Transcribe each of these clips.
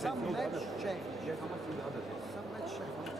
Some match change. Yes, how much is the other? Some match change.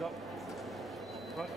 Go. Right.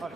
Right.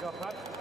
Go, right.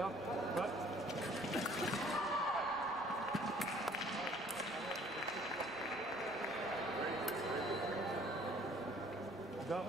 Go, right. Go.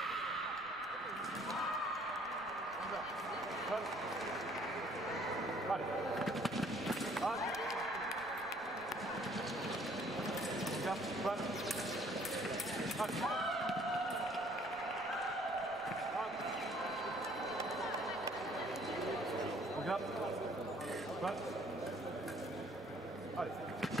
Right.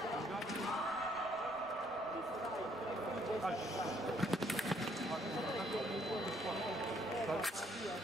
Давай,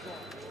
Петя!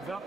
Regarde,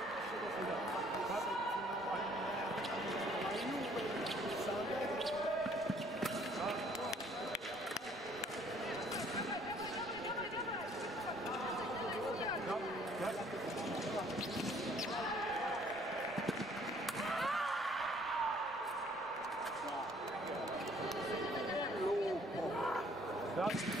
Raz.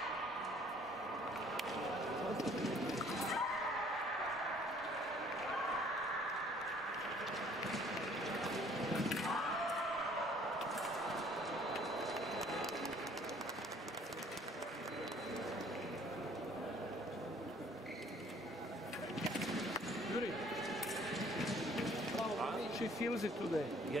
Feels it today. Yeah,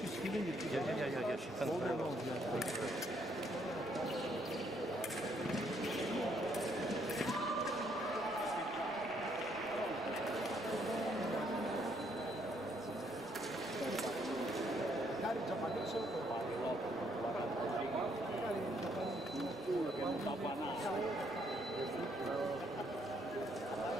She's feeling it today. yeah, yeah, yeah, yeah. She felt very well.